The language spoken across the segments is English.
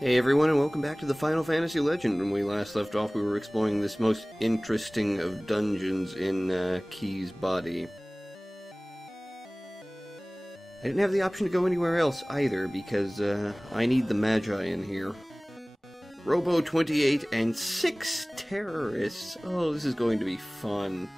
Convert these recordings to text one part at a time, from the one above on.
Hey everyone, and welcome back to the Final Fantasy Legend. When we last left off, we were exploring this most interesting of dungeons in uh, Ki's body. I didn't have the option to go anywhere else either, because uh, I need the Magi in here. Robo 28 and six terrorists. Oh, this is going to be fun.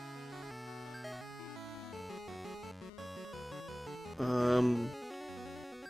Um,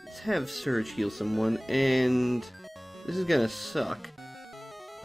let's have Surge heal someone, and this is gonna suck.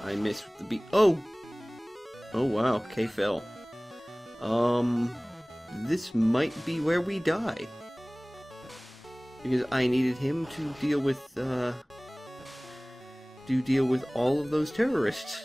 I missed the beat. Oh! Oh wow, K fell. Um, this might be where we die. Because I needed him to deal with, uh, to deal with all of those terrorists.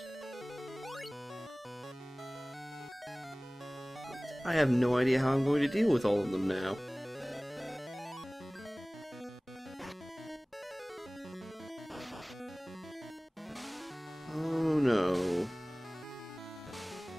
I have no idea how I'm going to deal with all of them now.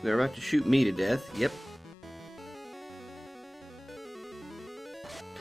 They're about to shoot me to death. Yep.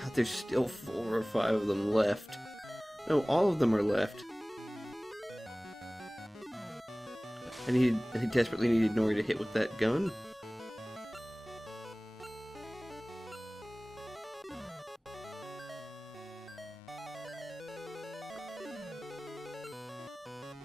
God, there's still four or five of them left. No, all of them are left. I needed, I desperately needed Nori to hit with that gun.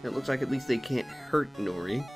It looks like at least they can't hurt Nori.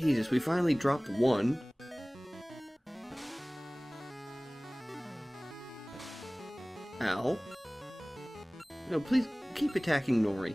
Jesus, we finally dropped one. Ow. No, please keep attacking Nori.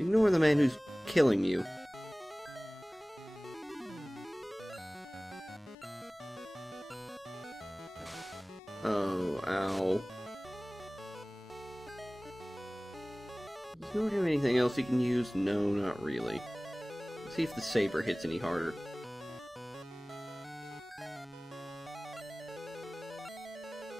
Ignore the man who's killing you. Oh, ow. Does Nori have anything else he can use? No, not really. See if the saber hits any harder.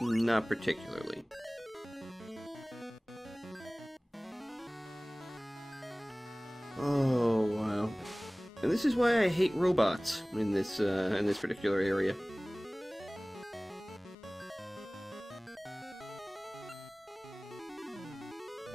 Not particularly. Oh, wow. And this is why I hate robots in this uh, in this particular area.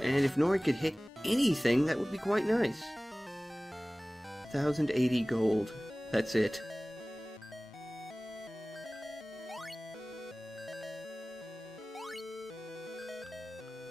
And if Nori could hit anything, that would be quite nice. 1080 gold. That's it.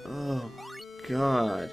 Oh, God.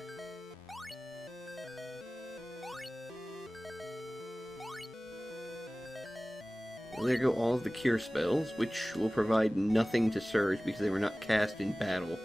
Well, there go all of the cure spells, which will provide nothing to Surge because they were not cast in battle.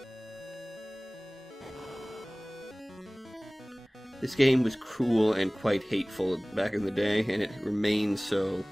This game was cruel and quite hateful back in the day, and it remains so.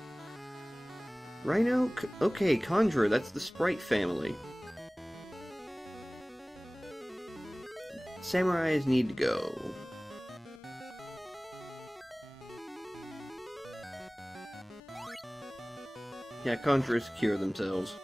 Rhino? Okay, Conjurer, that's the Sprite family. Samurais need to go. Yeah, Conjurers cure themselves.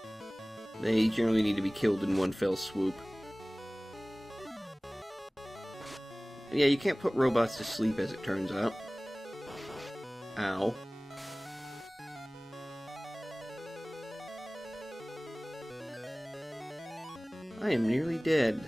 They generally need to be killed in one fell swoop. Yeah, you can't put robots to sleep as it turns out. Ow. I am nearly dead.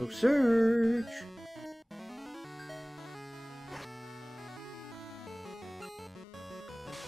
Oh, Surge!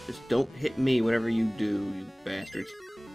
Just don't hit me, whatever you do, you bastards.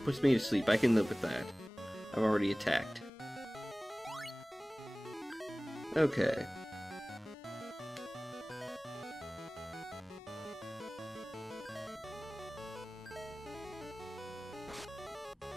Puts me to sleep. I can live with that. I've already attacked. Okay.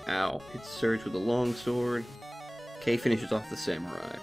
Ow. Hits Surge with a long sword. K finishes off the samurai.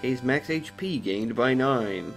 K's max HP gained by 9.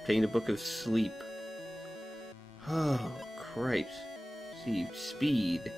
Obtain a book of sleep. Oh, cripes. See, speed.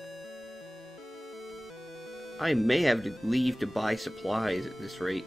I may have to leave to buy supplies at this rate.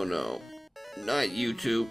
Oh no. Not YouTube!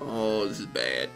Oh, this is bad.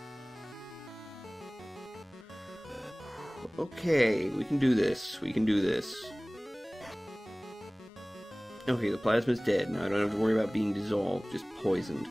Okay, we can do this. We can do this. Okay, the plasma's dead. Now I don't have to worry about being dissolved, just poisoned.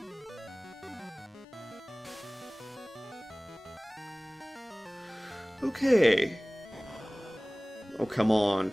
Okay. Oh, come on.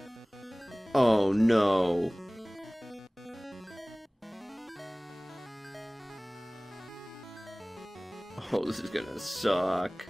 Oh, no. Oh, this is gonna suck.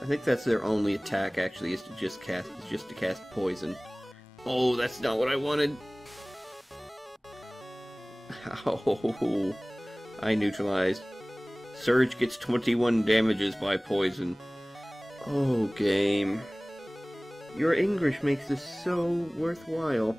I think that's their only attack actually is to just cast is just to cast poison. Oh, that's not what I wanted. Oh, I neutralized. Surge gets 21 damages by poison. Oh, game. Your English makes this so worthwhile.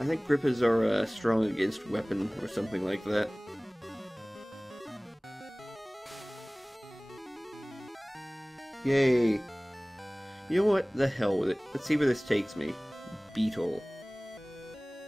I think Grippas are uh, strong against weapon or something like that. Yay. You know what? The hell with it. Let's see where this takes me. Beetle.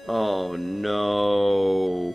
Oh no.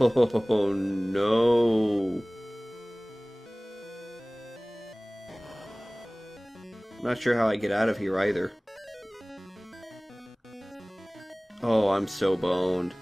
Oh no. Not sure how I get out of here either. Oh, I'm so boned.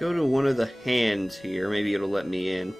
Go to one of the hands here. Maybe it'll let me in.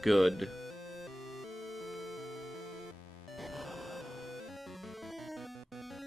Good.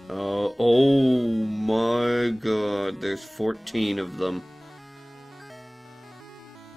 Uh, oh my god, there's 14 of them.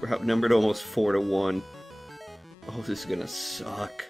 We're outnumbered almost 4 to 1. Oh, this is gonna suck.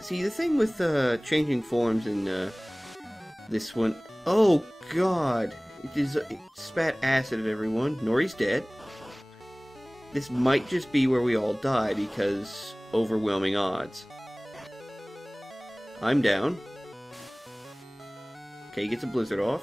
See, the thing with uh, changing forms in uh, this one... Oh, God! It, is, it spat acid at everyone. Nori's dead. This might just be where we all die because overwhelming odds. I'm down. Okay, gets a blizzard off.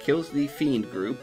Kills the fiend group.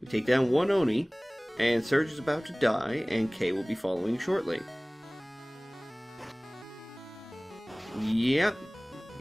We take down one Oni, and Surge is about to die, and K will be following shortly. Yep,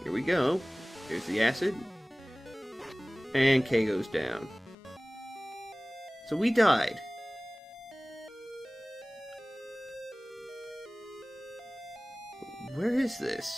here we go. There's the acid. And K goes down. So we died. Where is this?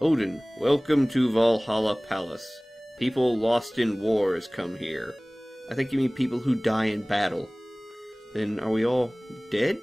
Odin, welcome to Valhalla Palace. People lost in wars come here. I think you mean people who die in battle. Then are we all dead?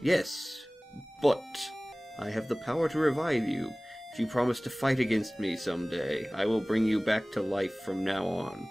Yes, but I have the power to revive you. If you promise to fight against me someday, I will bring you back to life from now on.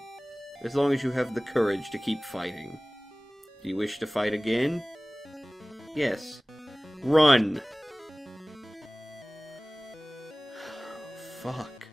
As long as you have the courage to keep fighting. Do you wish to fight again? Yes. Run! Fuck.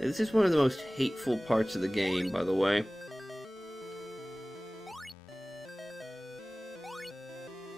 This is one of the most hateful parts of the game, by the way.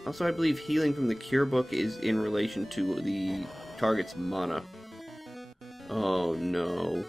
Also, I believe healing from the cure book is in relation to the target's mana. Oh no.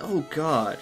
Oh god.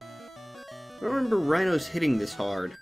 I remember rhinos hitting this hard.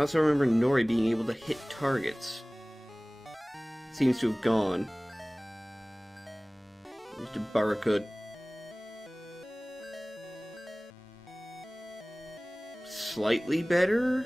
I also remember Nori being able to hit targets. Seems to have gone. Mr. a Slightly better?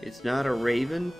It's not a Raven?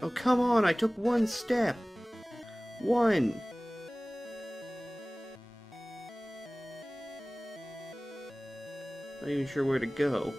Oh, come on, I took one step. One. Not even sure where to go.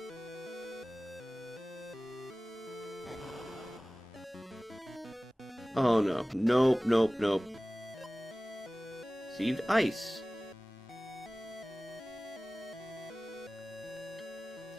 Oh no. Nope, nope, nope. Received ice.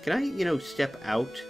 Can I, you know, step out?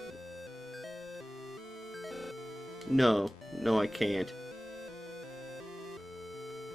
No. No, I can't.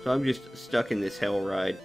So I'm just stuck in this hell ride.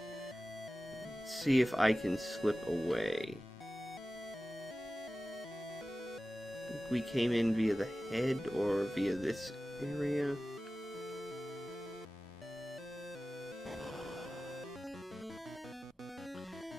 Let's see if I can slip away. we came in via the head or via this area.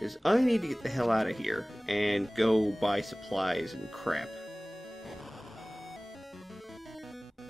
Is I need to get the hell out of here and go buy supplies and crap.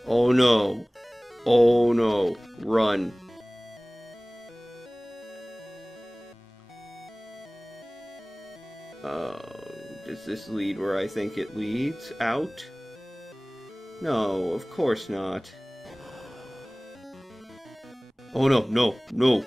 Oh no. Oh no. Run. Uh, does this lead where I think it leads? Out? No, of course not. Oh no, no, no.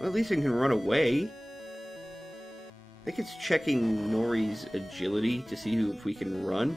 Well, at least I can run away. I think it's checking Nori's agility to see if we can run.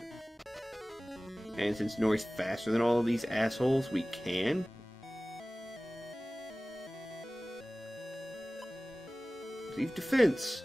And since Nori's faster than all of these assholes, we can. Leave defense.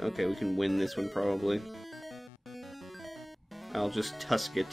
Okay, we can win this one probably. I'll just tusk it.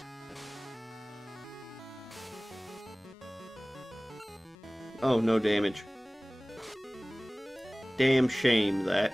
Oh, no damage. Damn shame, that.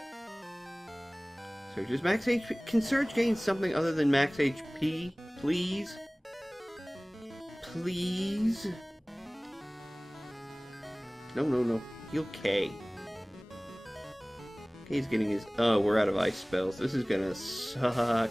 Surge's max HP. Can Surge gain something other than max HP? Please? Please? No, no, no. K. He's getting his... Oh, we're out of ice spells. This is gonna suck.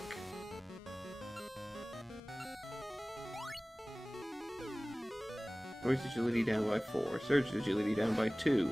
Where's agility down by 4? Surge's agility down by 2.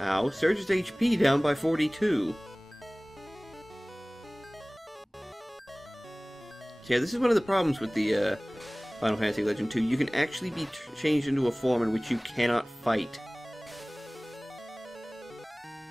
Ow. Surge's HP down by 42. Yeah, this is one of the problems with the uh, Final Fantasy Legend 2. You can actually be changed into a form in which you cannot fight.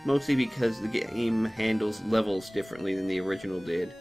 Mostly because the game handles levels differently than the original did.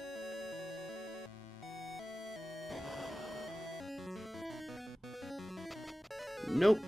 Nope.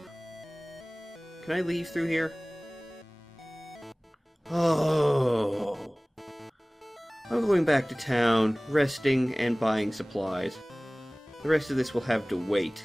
Can I leave through here? Oh. I'm going back to town, resting and buying supplies. The rest of this will have to wait.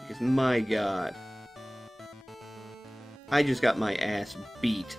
Because my god. I just got my ass beat.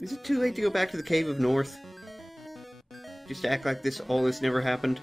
Is it too late to go back to the Cave of North? Just act like this all this never happened?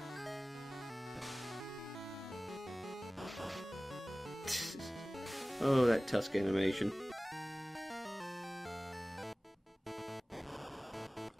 Oh, that Tusk animation.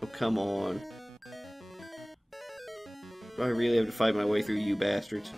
Oh, come on. Do I really have to fight my way through you bastards?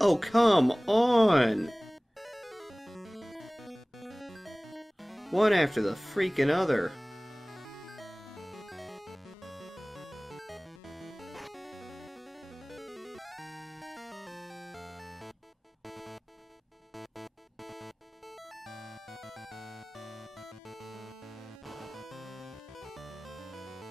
Oh, come on! One after the freaking other.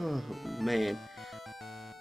Oh, man.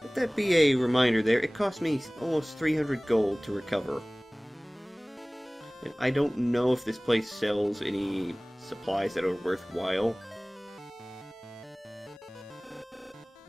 Let that be a reminder there. It cost me almost 300 gold to recover. And I don't know if this place sells any supplies that are worthwhile.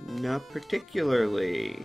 Not particularly.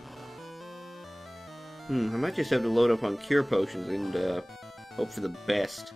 Hmm, I might just have to load up on cure potions and uh, hope for the best.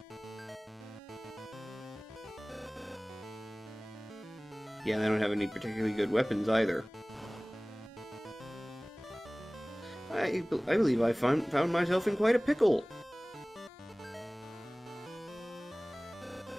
Yeah, they don't have any particularly good weapons either. I, I believe I found, found myself in quite a pickle. Uh.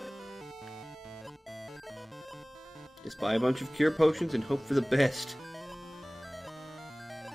Just buy a bunch of cure potions and hope for the best. Uh.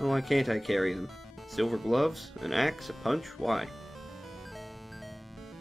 Oh, why can't I carry them? Silver gloves? An axe? A punch? Why?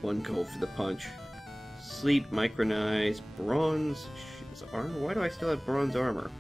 One gold for the punch. Sleep, micronize, bronze... armor? Why do I still have bronze armor?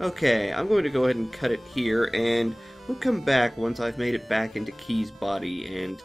Okay, I'm going to go ahead and cut it here, and we'll come back once I've made it back into Ki's body and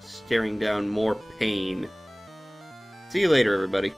staring down more pain. See you later, everybody.